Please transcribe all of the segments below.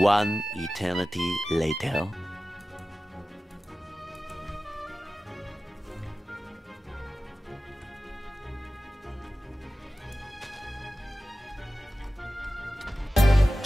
One eternity later.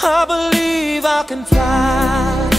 I believe I can fly.